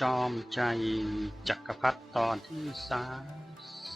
จอมใจจักรพรรดิตอนที่สาม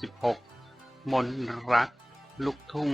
สิบหกมนรัก ลูกทุ่ง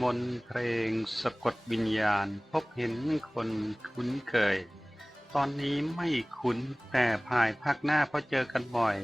มนเพลงสะกดวิญญาณ พบเห็นคนคุ้นเคย ตอนนี้ไม่คุ้นแต่ภายภาคหน้าพอเจอกันบ่อย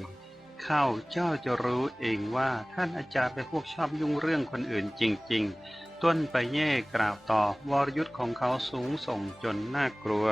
เข้าเจ้าจะรู้เองว่าท่านอาจารย์เป็นพวกชอบยุ่งเรื่องคนอื่นจริง ๆ ต้นไปเย่กล่าวต่อวรยุทธ์ของเขาสูงส่งจนน่ากลัว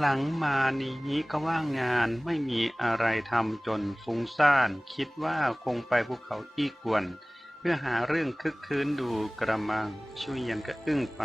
หลังๆมานี้ก็ว่างงานไม่มีอะไรทำจนฟุ้งซ่าน คิดว่าคงไปภูเขาอี้กวน เพื่อหาเรื่องคึกคืนดูกระมังช่วยยันก็อึ้งไป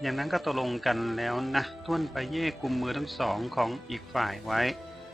อย่างนั้นก็ตกลงกันแล้วนะท้วนไปเย่กุมมือทั้งสองของอีกฝ่ายไว้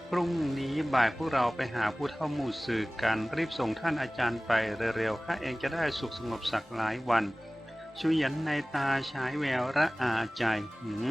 พรุ่งนี้บ่ายพวกเราไปหาผู้เท่าหมู่สื่อกันรีบส่งท่านอาจารย์ไปเร็วๆข้าเองจะได้สุขสงบสักหลายวันชุยันในตาฉายแววระอาใจหืม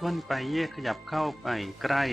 ต้นไปเย่ขยับเข้าไปใกล้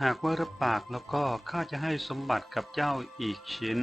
หากว่ารับปากแล้วก็ข้าจะให้สมบัติกับเจ้าอีกชิ้น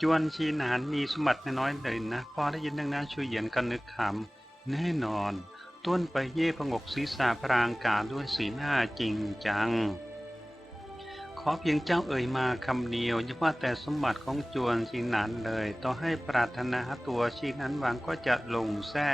จวนชีหนานมีสมบัติน้อยเลยนะพอได้ยินดังนั้นช่วยเหยียนกันนึกขำแน่นอน ต้นไปเย่พงกศีรษะพรางกาด้วยสีหน้าจริงจัง ขอเพียงเจ้าเอ่ยมาคำเดียวอย่าว่าแต่สมบัติของจวนชีหนานเลย ต่อให้ปรารถนาตัวชีนั้นหวังก็จะลงแท้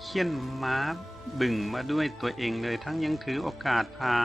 เขี้ยนม้าบึ่งมาด้วยตัวเองเลยทั้งยังถือโอกาสพา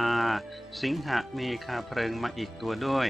สิงหะเมคาเพลิงมาอีกตัวด้วย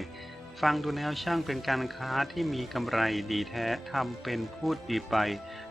ฟังดูแนวช่างเป็นการค้าที่มีกำไรดีแท้ทำเป็นพูดดีไป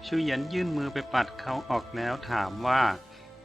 ชูเหยันยื่นมือไปปัดเขาออกแล้วถามว่า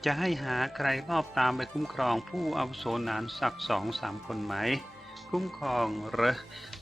จะให้หาใครรอบตามไปคุ้มครองผู้อาวุโสนานสักสองสามคนไหม คุ้มครองเหรอ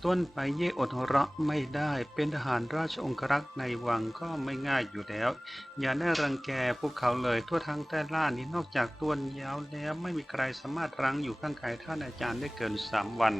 ต้นไปเย่อดหัวเระไม่ได้ เป็นทหารราชองครักษ์ในวังก็ไม่ง่ายอยู่แล้ว อย่าได้รังแกพวกเขาเลยทั่วทั้งแต่ล่านี้นอกจากตัวนยาวแล้วไม่มีใครสามารถรั้งอยู่ข้างกายท่านอาจารย์ได้เกินสามวัน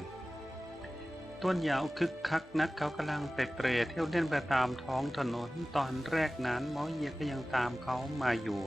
ต้นยาวคึกคักนักเขากำลังเตะเตรเที่ยวเล่นไปตามท้องถนนตอนแรกนั้นหมอเยียก็ยังตามเขามาอยู่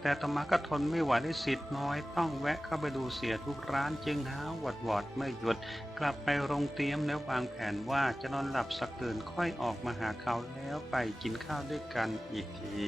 แต่ต่อมาก็ทนไม่ไหวได้สิทธิ์น้อย ต้องแวะเข้าไปดูเสียทุกร้านจึงหาหวดวอดไม่หยุด กลับไปโรงเตรียมแล้ววางแผนว่าจะนอนหลับสักตื่นค่อยออกมาหาเขาแล้วไปกินข้าวด้วยกันอีกที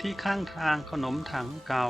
ที่ข้างทางขนมถังเก่า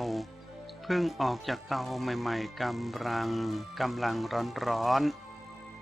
พิ่งออกจากเตาใหม่ ๆกำลังกำลังร้อน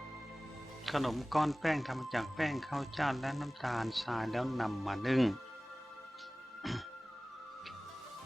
ๆขนมก้อนแป้งทำจากแป้งข้าวเจ้าและน้ำตาลทรายแล้วนำมานึ่ง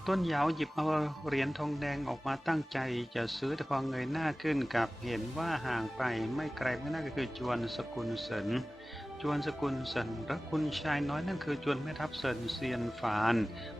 ต้นยาวหยิบเอาเหรียญทองแดงออกมาตั้งใจจะซื้อแต่พอเงยหน้าขึ้นกลับเห็นว่าห่างไปไม่ไกลไม่น่าก็คือจวนสกุลเสน จวนสกุลเสนและคุณชายน้อยนั่นคือจวนแม่ทัพเสนเซียนฝาน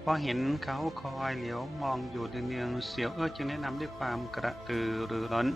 พอเห็นเขาคอยเหลียวมองอยู่เนืองเสียวเอ้อจึงแนะนำด้วยความกระตือรือร้น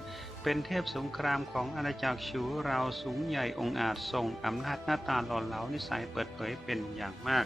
เป็นเทพสงครามของอาณาจักรชูเราสูงใหญ่องค์อาจทรงอำนาจหน้าตาหล่อเหลานิสัยเปิดเผยเป็นอย่างมาก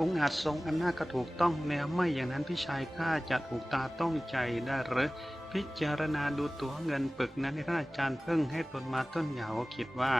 องค์อาจทรงอำนาจก็ถูกต้องแล้วไม่อย่างนั้นพี่ชายข้าจะถูกตาต้องใจได้หรือพิจารณาดูตัวเงินปึกนั้นที่ท่านอาจารย์เพิ่งให้ตนมาต้นเหยาคิดว่า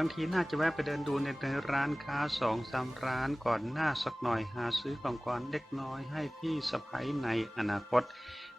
บางทีน่าจะแวะไปเดินดูในร้านค้าสองสามร้านก่อนหน้าสักหน่อยหาซื้อของขวัญเล็กน้อยให้พี่สะพ้ยในอนาคต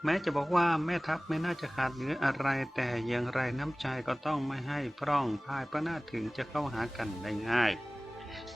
แม้จะบอกว่าแม่ทัพไม่น่าจะขาดเหลืออะไร แต่อย่างไรน้ำใจก็ต้องไม่ให้พร่องพายพระนาถึงจะเข้าหากันได้ง่าย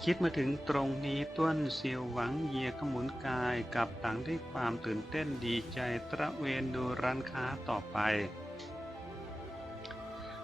คิดมาถึงตรงนี้ต้นเสียวหวังเยียขมุนกายกับต่างด้วยความตื่นเต้นดีใจตระเวนดูร้านค้าต่อไป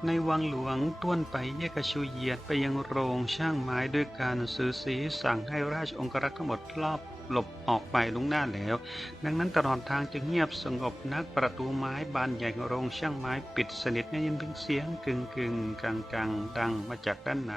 ในวังหลวงต้วนไปเยกชูเหยียดไปยังโรงช่างไม้ด้วยการซื้อสีสั่งให้ราชองครักษ์ทั้งหมดรอบหลบออกไปลุงหน้าแล้ว ดังนั้นตลอดทางจึงเงียบสงบนักประตูไม้บานใหญ่ของโรงช่างไม้ปิดสนิทได้ยินเพียงเสียงกึ่งกึ่งกังกังดังมาจากด้านไหน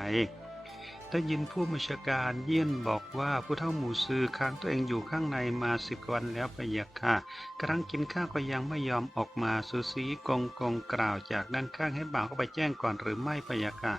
ได้ยินผู้บัญชาการเยี่ยนบอกว่าผู้เฒ่าหมูซือค้างตัวเองอยู่ข้างในมาสิบวันแล้วไปอยากค่ะกำลังกินข้าวก็ยังไม่ยอมออกมาสูสีกงกงกล่าวจากด้านข้างให้บ่าวเข้าไปแจ้งก่อนหรือไม่ไปอยากค่ะ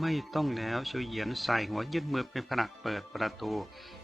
ไม่ต้องแล้วชูเหยียนใส่หัวยื่นมือไปผลักเปิดประตู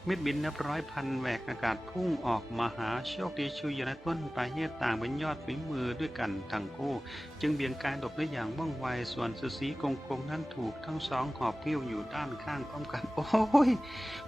มิดบินนับร้อยพันแหวกอากาศพุ่งออกมาหาโชคดีชูเยียนต้นปลายเฮต่างเป็นยอดฝีมือด้วยกันทั้งคู่ จึงเบี่ยงกายหลบได้อย่างว่องไวส่วนสุสีกงกงนั้นถูกทั้งสองหอบพิ้วอยู่ด้านข้างพร้อมกัน โอ้ย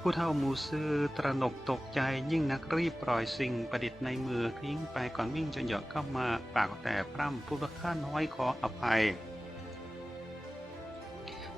ผู้เฒ่ามูซือตระหนกตกใจยิ่งนักรีบปล่อยสิ่งประดิษฐ์ในมือทิ้งไปก่อนวิ่งจะเหยาะเข้ามาปากแต่พร่ำผู้ประค่าน้อยขออภัย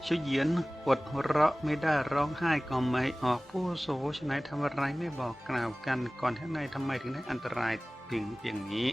เหยียนอดหัวเราะไม่ได้ร้องไห้ก็ไม่ออกผู้โสชนายทำอะไรไม่บอกกล่าวกัน ก่อนข้างในทำไมถึงได้อันตรายถึงเพียงนี้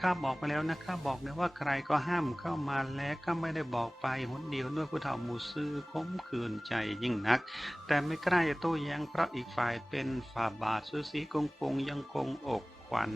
ข้าบอกไปแล้วนะ ข้าบอกเลยว่าใครก็ห้ามเข้ามาและก็ไม่ได้บอกไปหนเดียวด้วยผู้เฒ่ามูซื่อคมขืนใจยิ่งนัก แต่ไม่กล้าจะโต้แย้งเพราะอีกฝ่ายเป็นฝ่าบาทซูสีกงกงยังคงอกขวัญ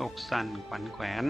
อกสั่นขวัญแขวน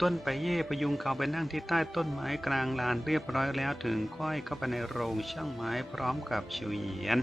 ต้นไปเย่พยุงเขาไปนั่งที่ใต้ต้นไม้กลางลานเรียบร้อยแล้วถึงค่อยเข้าไปในโรงช่างไม้พร้อมกับชิวเหยียน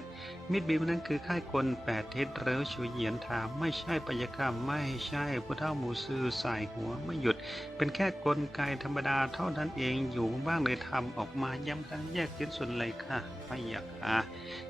มิดบีมนั้นคือค่ายกลแปดทิศเรือชิวเหยียนถามไม่ใช่ปยกรรมไม่ใช่ผู้เท่าหมูซื่อสายหัวไม่หยุด เป็นแค่กลไกธรรมดาเท่านั้นเองอยู่บ้างเลยทำออกมาย้ำทั้งแยกชิ้นส่วนเลยค่ะพยาค่ะ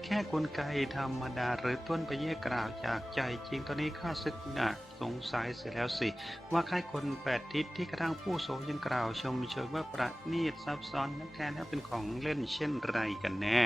แค่กลไกธรรมดาหรือต้นไปเย่กล่าวจากใจจริงตอนนี้ข้าศึกหนัก สงสัยเสียแล้วสิ ว่าค่ายคนแปดทิศที่กระทั่งผู้โสยังกล่าวชมเชยว่าประณีตซับซ้อนนั้นแท้แล้วเป็นของเล่นเช่นไรกันแน่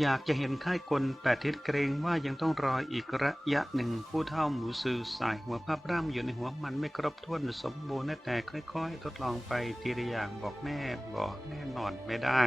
อยากจะเห็นค่ายกลแปดทิศเกรงว่ายังต้องรออีกระยะหนึ่งผู้เท่าหมูสือสายหัวภาพร่ำอยู่ในหัวมันไม่ครบถ้วนสมบูรณ์แต่ค่อยๆ ทดลองไปทีละอย่างบอกแน่บอกแน่นอนไม่ได้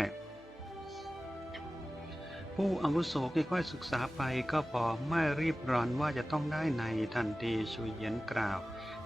ผู้อาวุโสค่อยๆศึกษาไปก็พอไม่รีบร้อนว่าจะต้องได้ในทันทีชูเยียนกล่าว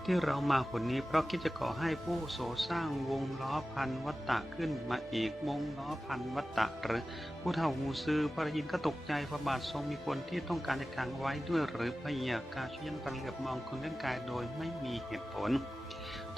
ที่เรามาผลนี้เพราะคิดจะขอให้ผู้โสสร้างวงล้อพันวัตตะขึ้นมาอีกวงล้อพันวัตตะหรือผู้เฒ่างูซือพระยินก็ตกใจพระบาททรงมีคนที่ต้องการจะขังไว้ด้วยหรือพยายาการช่วยยันปันเหลือบมองคนร่างกายโดยไม่มีเหตุผล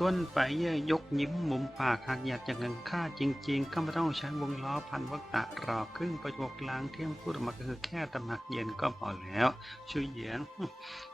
ต้นไปเย่ยยกยิ้มมุมปากหากอยากจะเงินค่าจริง ๆ ก็ไม่ต้องใช้วงล้อพันวัตตะรอครึ่งประโยคล้างเที่ยงพูดออกมาก็คือแค่ตำหนักเย็นก็พอแล้วช่วยเหยียน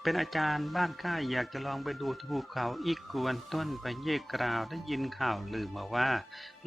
เป็นอาจารย์บ้านข้าอยากจะลองไปดูที่ภูเขาอีกกวนต้นไปเย่กล่าวได้ยินข่าวลือมาว่า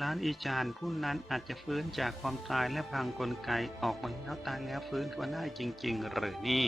ร้านอีจานผู้นั้นอาจจะฟื้นจากความตายและพังกลไกออกมาแล้วตายแล้วฟื้นขึ้นมาได้จริง ๆ หรือนี่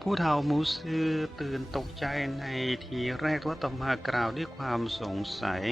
ผู้เฒ่ามูซือตื่นตกใจในทีแรกว่าต่อมากล่าวด้วยความสงสัย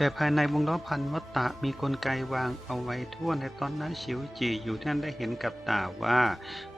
แต่ภายในวงล้อพันวัตตะมีกลไกวางเอาไว้ทั่วในตอนนั้นฉิวจีอยู่ท่านได้เห็นกับตาว่า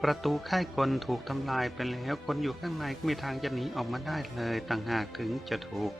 ประตูค่ายกลถูกทำลายไปแล้วคนอยู่ข้างในก็มีทางจะหนีออกมาได้เลยต่างหากถึงจะถูก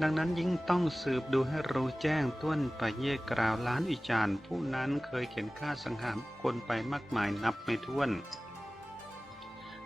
ดังนั้นยิ่งต้องสืบดูให้รู้แจ้งต้นปะเย่กล่าวล้านอิจารผู้นั้นเคยเขียนฆ่าสังหารคนไปมากมายนับไม่ถ้วน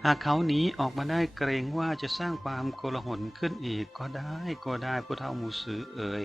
หากเขาหนีออกมาได้เกรงว่าจะสร้างความโกลาหลขึ้นอีกก็ได้ก็ได้ผู้เฒ่ามูสือเอ่ย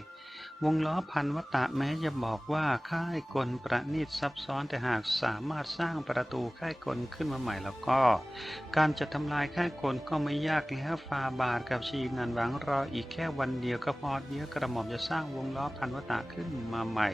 วงล้อพันวัตะแม้จะบอกว่าค่ายกลประณีตซับซ้อนแต่หากสามารถสร้างประตูค่ายกลขึ้นมาใหม่แล้วก็ การจะทำลายค่ายกลก็ไม่ยากแล้วฟาบาทกับชีนันหวังรออีกแค่วันเดียวก็พอเดียวกระหม่อมจะสร้างวงล้อพันวัตะขึ้นมาใหม่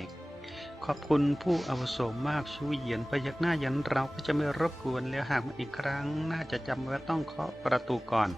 ขอบคุณผู้อาวุโสมากชูเหยียนพยักหน้ายันเราก็จะไม่รบกวนแล้วหากมาอีกครั้ง น่าจะจำว่าต้องเคาะประตูก่อน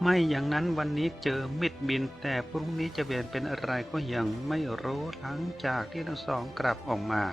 ไม่อย่างนั้นวันนี้เจอมิดบิน แต่พรุ่งนี้จะเปลี่ยนเป็นอะไรก็ยังไม่รู้หลังจากที่ทั้งสองกลับออกมา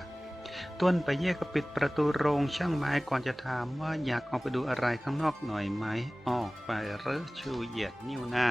ต้นไปเย่ก็ปิดประตูโรงช่างไม้ก่อนจะถามว่าอยากออกไปดูอะไรข้างนอกหน่อยไหม ออกไปเรอชูเหยียดนิ้วหน้า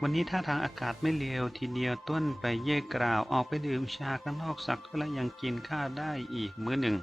วันนี้ท่าทางอากาศไม่เลวทีเดียวต้นไปเย่กล่าวออกไปดื่มชาข้างนอกสักและยังกินข้าวได้อีกมื้อหนึ่ง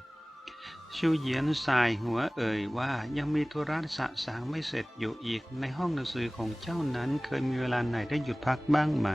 ชูเหยียนสายหัวเอ่ยว่ายังมีธุระสะสางไม่เสร็จอยู่อีกในห้องหนังสือของเจ้านั้นเคยมีเวลาไหนได้หยุดพักบ้างไหม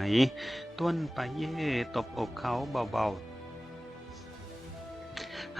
ต้นไปเย่ตบอกเขาเบาๆ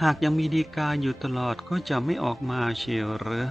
หากยังมีดีกาอยู่ตลอดก็จะไม่ออกมาเชียวหรือ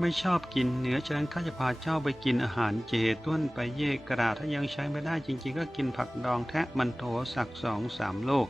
ไม่ชอบกินเนื้อฉะนั้นข้าจะพาเจ้าไปกินอาหารเจต้นไปเย่กระดาษถ้ายังใช้ไม่ได้จริง ๆ ก็กินผักดองแทะมันโถสักสองสามโลก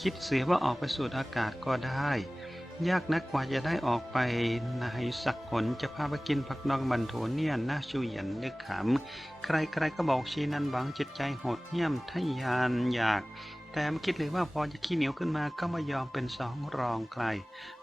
คิดเสียว่าออกไปสูดอากาศก็ได้ ยากนักกว่าจะได้ออกไปในสักขนจะพาไปกินผักดองมันโถเนี่ยน่าชูหยันนึกขำใครๆก็บอกชีนันหวังจิตใจโหดเหี้ยมทะยานอยาก แต่ไม่คิดเลยว่าพอจะขี้เหนียวขึ้นมาก็ไม่ยอมเป็นสองรองใคร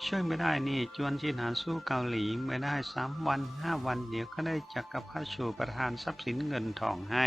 ช่วยไม่ได้นี่จวนชีนหานสู้เกาหลีไม่ได้สามวันห้าวันเดี๋ยวก็ได้จักรพรรดิชูประทานทรัพย์สินเงินทองให้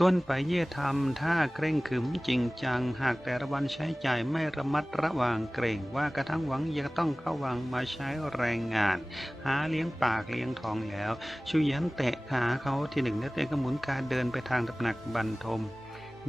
ต้นไปเย่ทำท่าเกร่งขึมจริงจัง หากแต่ละวันใช้จ่ายไม่ระมัดระวังเกรงว่ากระทั่งหวังจะต้องเข้าวังมาใช้แรงงาน หาเลี้ยงปากเลี้ยงท้องแล้ว ชูยันเตะขาเขาทีหนึ่งแล้วเตะกระหมุนการเดินไปทางตำหนักบรรทม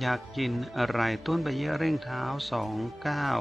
อยากกินอะไรต้นไปเย่เร่งเท้าสองก้าว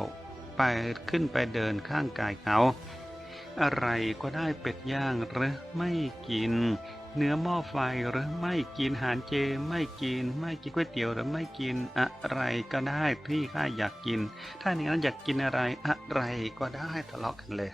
ไปขึ้นไปเดินข้างกายเขา อะไรก็ได้เป็ดย่างหรือไม่กิน เนื้อหม้อไฟหรือไม่กินหารเจไม่กิน ไม่กินก๋วยเตี๋ยวหรือไม่กินอะไรก็ได้ที่ข้าอยากกิน ถ้าอย่างนั้นอยากกินอะไรอะไรก็ได้ทะเลาะกันเลย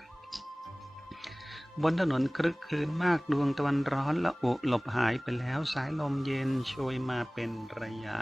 บนถนนครึกครื้นมากดวงตะวันร้อนละอุหลบหายไปแล้วสายลมเย็นโชยมาเป็นระยะ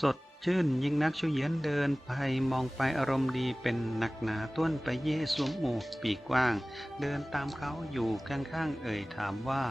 สดชื่นยิ่งนักชูเยียนเดินไปมองไปอารมณ์ดีเป็นหนักหนาต้นไปเย่สวมหมวกปีกกว้าง เดินตามเขาอยู่ข้างๆเอ่ยถามว่า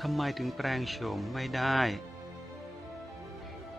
ทำไมถึงแปลงโฉมไม่ได้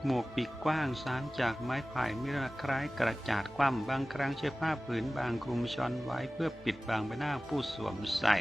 หมวกปีกกว้างสารจากไม้ไผ่มีระคล้ายกระจาดคว่ำบางครั้งใช้ผ้าผืนบางคลุมช้อนไว้เพื่อปิดบางใบหน้าผู้สวมใส่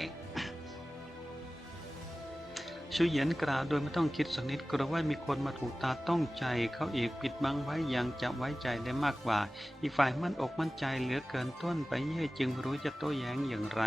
ชูเหยียนกล่าวโดยไม่ต้องคิดสักนิดกลัวว่ามีคนมาถูกตาต้องใจเขาอีกปิดบังไว้ยังจะไว้ใจได้มากกว่า อีกฝ่ายมั่นอกมั่นใจเหลือเกินต้นไปเย่จึงไม่รู้จะโต้แย้งอย่างไร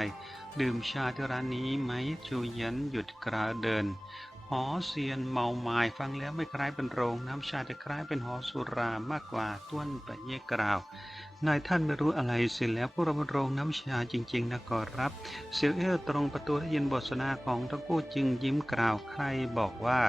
ดื่มชาที่ร้านนี้ไหมชูเหยียนหยุดกล่าวเดินหอเซียนเมาไม้ฟังแล้วไม่คล้ายเป็นโรงน้ำชาแต่คล้ายเป็นหอสุรามากกว่าต้วนไปเย่กล่าว นายท่านไม่รู้อะไรเสิแล้วพวกเราโรงน้ำชาจริง ๆนะกอรับ เซลเอลตรงประตูได้ยินบทสนทนาของทั้งคู่จึงยิ้มกล่าวใครบอกว่า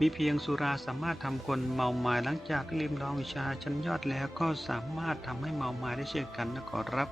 มีเพียงสุราสามารถทำคนเมาไม้หลังจากลิมลองชาชั้นยอดแล้วก็สามารถทำให้เมาไม้ได้เช่นกันนะขอรับ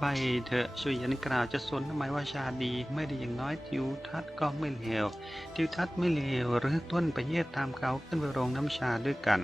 ไปเถอะช่วยยันกล่าวจะสนทำไมว่าชาดี ไม่ดีอย่างน้อยทิวทัศน์ก็ไม่เลวทิวทัศน์ไม่เลวหรือต้นไปเยี่ยตามเขาขึ้นไปโรงน้ำชาด้วยกัน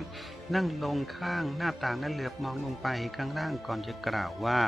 นั่งลงข้างหน้าต่างนั้นเหลือบมองลงไปข้างล่างก่อนจะกล่าวว่า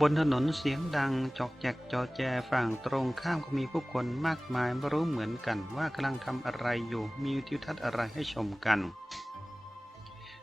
บนถนนเสียงดังจอกแจกจอแจฝั่งตรงข้ามก็มีผู้คนมากมายไม่รู้เหมือนกันว่ากำลังทำอะไรอยู่มีทิวทัศน์อะไรให้ชมกัน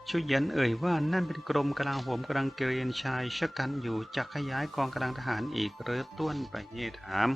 ชุยเยันเอ่ยว่านั่นเป็นกรมกลาโหมกำลังเกรียนชายชะกันอยู่จะขยายกองกำลังทหารอีกหรือต้วนไปเย่ถาม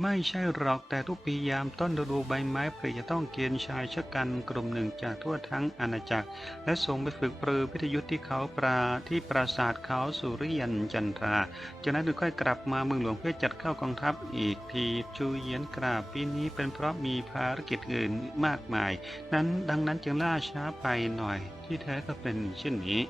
ไม่ใช่หรอกแต่ทุกปียามต้นฤดูใบไม้ผลิจะต้องเกณฑ์ชายชะกันกลุ่มหนึ่งจากทั่วทั้งอาณาจักร และส่งไปฝึกปรือพิทยุทธ์ที่เขาปราที่ปราสาทเขาสุริยันจันทราจากนั้นถึงค่อยกลับมาเมืองหลวงเพื่อจัดเข้ากองทัพอีกทีชูเยียนกราบปีนี้เป็นเพราะมีภารกิจอื่นมากมาย นั้นดังนั้นจึงล่าช้าไปหน่อย ที่แท้ก็เป็นเช่นนี้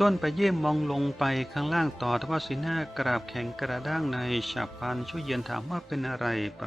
ต้นไปเยี่ยมมองลงไปข้างล่างต่อทว่าสีหน้ากราบแข็งกระด้างในฉับพลันช่วยเย็นถามว่าเป็นอะไรไป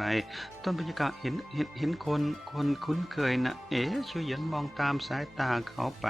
ต้นบรรยากาศเห็นเห็นเห็นคนคนคุ้นเคยนะเอ๋ช่วยเย็นมองตามสายตาเขาไป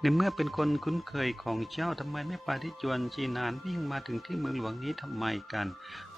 ในเมื่อเป็นคนคุ้นเคยของเจ้าทำไมไม่ไปที่จวนจีนานวิ่งมาถึงที่เมืองหลวงนี้ทำไมกัน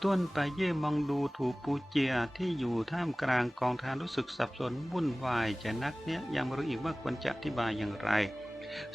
ต้นไปเย่มองดูถูปูเจียที่อยู่ท่ามกลางกองทารรู้สึกสับสนวุ่นวายใจนักเนี้ยยังไม่รู้อีกว่าควรจะอธิบายอย่างไร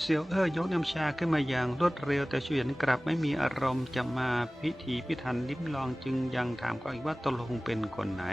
เซียวเอ้อยกน้ำชาขึ้นมาอย่างรวดเร็วแต่เฉวียนกลับไม่มีอารมณ์จะมาพิธีพิธันลิ้มลองจึงยังถามเขาอีกว่าตกลงเป็นคนไหน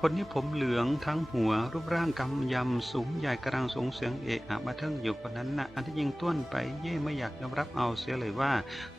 คนนี้ผมเหลืองทั้งหัว รูปร่างกำยำสูงใหญ่กระรังสูงเสียงเอะอะมาเทิงอยู่คนนั้นนะ่ะอันที่ยิงต้วนไปเย่ไม่อยากยอมรับเอาเสียเลยว่า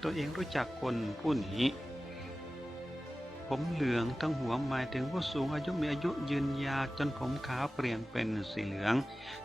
ตัวเองรู้จักคนผู้นี้ ผมเหลืองทั้งหัวหมายถึงผู้สูงอายุมีอายุยืนยาวจนผมขาวเปลี่ยนเป็นสีเหลือง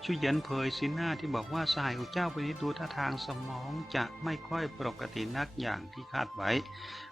ชุยเย็นเผยสีหน้าที่บอกว่าสายของเจ้าวันนี้ดูท่าทางสมองจะไม่ค่อยปกตินักอย่างที่คาดไว้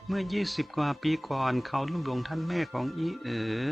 เมื่อ 20 กว่าปีก่อนเขาลุ่มหลวงท่านแม่ของอีเอ๋อ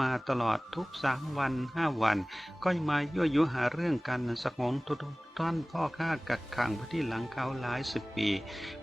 มาตลอดทุกสามวันห้าวัน ก็ยมายั่วยุหาเรื่องกันสักหนทุก ท่อนพ่อข้ากักขังไว้ที่หลังเขาหลายสิบปี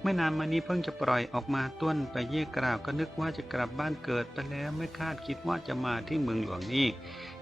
ไม่นานมานี้เพิ่งจะปล่อยออกมาต้นไปเย่กล่าวก็นึกว่าจะกลับบ้านเกิดไปแล้วไม่คาดคิดว่าจะมาที่เมืองหลวงนี้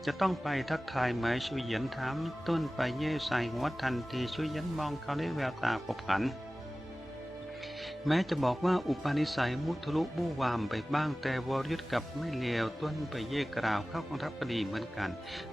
จะต้องไปทักทายไหมชูเหยียนถามต้นไปเย่ใส่หัวทันทีชูเหยียนมองเขาด้วยแววตาผบขัน แม้จะบอกว่าอุปนิสัยมุทะลุบู้วามไปบ้างแต่วรยุทธกับไม่เลวต้นไปเย่กล่าวเข้ากองทัพก็ดีเหมือนกัน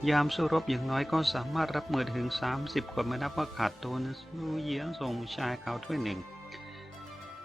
ยามสู้รบอย่างน้อยก็สามารถรับมือถึง 30คนไม่นับว่าขาดตัวนสู้เยียนส่งชายเขาถ้วยหนึ่ง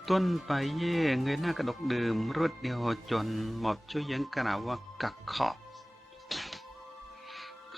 ต้นไปเย่เงยหน้ากระดกดื่มรวดเดียวจนหมอบช่วยเย็นกล่าวว่ากักขอบ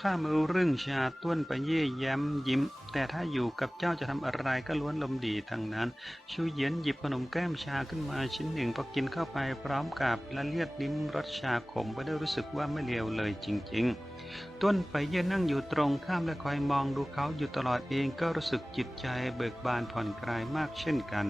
ข้าม่รู้เรื่องชาต้วนไปเย่แย้มยิ้มแต่ถ้าอยู่กับเจ้าจะทำอะไรก็ล้วนลมดีทั้งนั้นชูเย็นหยิบขนมแก้มชาขึ้นมาชิ้นหนึ่งพอกินเข้าไปพร้อมกับละเลียดลิ้มรสชาขมไปได้รู้สึกว่าไม่เลวเลยจริง ๆ ต้นไปเย่นั่งอยู่ตรงข้ามและคอยมองดูเขาอยู่ตลอดเองก็รู้สึกจิตใจเบิกบานผ่อนคลายมากเช่นกัน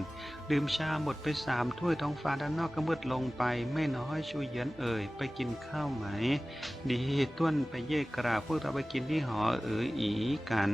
ดื่มชาหมดไปสามถ้วยท้องฟ้าด้านนอกก็มืดลงไป ไม่น้อยชูเย็นเอ่ยไปกินข้าวไหม ดีต้วนไปเย่กราบพวกเราไปกินที่หอเอ๋ยอีกัน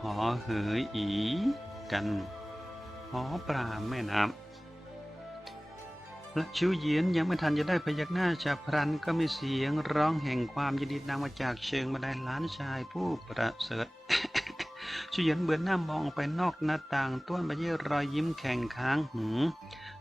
หอเหยอีกันหอปลาแม่น้ำและชิวเยียนยังไม่ทันจะได้พยักหน้าฉับพลันก็มีเสียงร้องแห่งความยินดีดังมาจากเชิงบันไดหลานชายผู้ประเสริฐชิวเยียนเบือนหน้ามองไปนอกหน้าต่างต้วนไปเยี่รอยยิ้มแข่งค้างหืม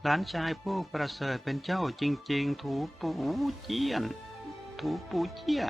หลานชายผู้ประเสริฐเป็นเจ้าจริง ๆ ถูปูเจียน ถูปูเจีย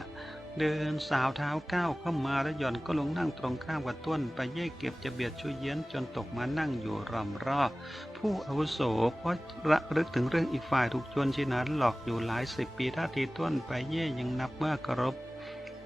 เดินสาวเท้าก้าวเข้ามาแล้วหย่อนก็ลงนั่งตรงข้ามกับต้น ไปเย่เก็บจะเบียดช่วยเยียนจนตกมานั่งอยู่รอมรอบผู้อาวุโสเพราะระลึกถึงเรื่องอีกฝ่ายถูกชวนชินั้นหลอกอยู่หลายสิบปีท่าทีต้นไปเย่ยังนับว่ากรบ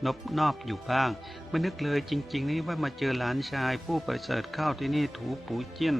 นบนอบอยู่บ้างไม่นึกเลยจริง ๆ นี่ว่ามาเจอหลานชายผู้ประเสริฐเข้าที่นี่ถูปูเจี้ยน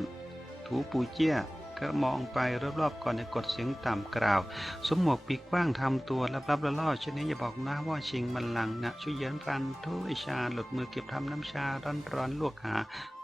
ถูปูเจี้ย ก็มองไปรอบๆก่อนในกดเสียงต่ำกล่าวสมหมวกปีกกว้างทำตัวลับๆละล่อเช่นนี้อย่าบอกนะว่าชิงบัลลังนะช่วยเย็นฟันทุยชาหลุดมือเก็บทำน้ำชาร้อนๆลวกหา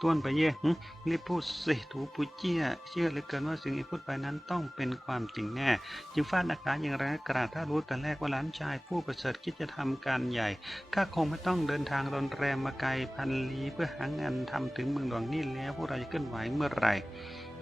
ต้วนไปเย่หึรีบพูดสิถูปูเจี้ยเชื่อเหลือเกินว่าสิ่งที่พูดไปนั้นต้องเป็นความจริงแน่ จึงฟาดอากาศอย่างแรงกระดถ้ารู้แต่แรกว่าหลานชายผู้ประเสริฐคิดจะทำการใหญ่ข้าคงไม่ต้องเดินทางรอนแรมมาไกลพันลี้เพื่อหางานทำถึงเมืองหลวงนี่แล้วพวกเราจะเคลื่อนไหวเมื่อไหร่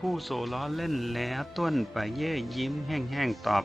ผู้โซล้อเล่นแล้วต้นไปเย่ยิ้มแห้งๆตอบ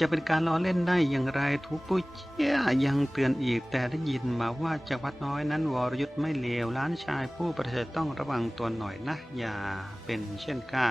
จะเป็นการล้อเล่นได้อย่างไรทุกปุ้ยเจียยังเตือนอีก แต่ได้ยินมาว่าจากวัดน้อยนั้นวรยุทธ์ไม่เลวล้านชายผู้ประเสริฐต้องระวังตัวหน่อยนะ อย่าเป็นเช่นก้า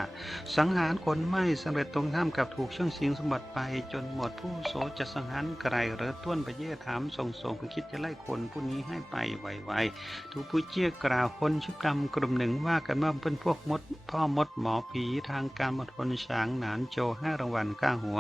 สังหารคนไม่สำเร็จตรงข้ามกับถูกช่วงชิงสมบัติไปจนหมดผู้โสจะสังหารไกลหรือต้วนไปเย่ถามส่งส่งคิดจะไล่คนผู้นี้ให้ไปไวๆทูผู้เจี้ยกล่าวคนชุดดำกลุ่มหนึ่งว่ากันว่าเป็นพวกมด พ่อมดหมอผีทางการมณฑลฉางหนานโจห้ารางวัลก้าหัว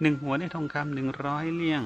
หนึ่งหัวได้ทองคำหนึ่งร้อยเลี่ยง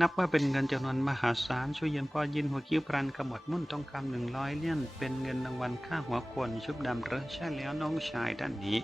นับว่าเป็นเงินจำนวนมหาศาลช่วยเย็นพอยินหัวคิ้วพรันขมวดมุ่นทองคำหนึ่งร้อยเลี่ยนเป็นเงินรางวัลค่าหัวคนชุบดำหรือใช่แล้วน้องชายด้านนี้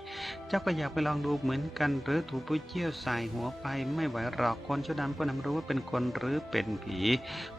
เจ้าก็อยากไปลองดูเหมือนกันหรือถูผู้เจี้ยวใส่หัวไปไม่ไหวหรอกคนชุดดำก็นำรู้ว่าเป็นคนหรือเป็นผี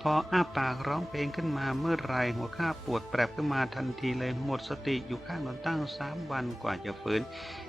พออ้าปากร้องเพลงขึ้นมาเมื่อไรหัวข้าปวดแปรบขึ้นมาทันทีเลยหมดสติอยู่ข้างนอนตั้งสามวันกว่าจะฟื้น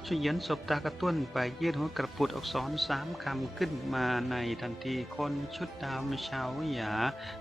ช่วยเย็นศบตากระตุ้นไปเยืดหัวกระปุดอักษรสามคำขึ้นมาในทันทีคนชุดดำชาวหยา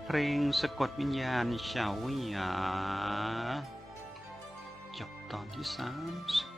เพลงสะกดวิญญาณชาวหยา จบตอนที่สามสิบ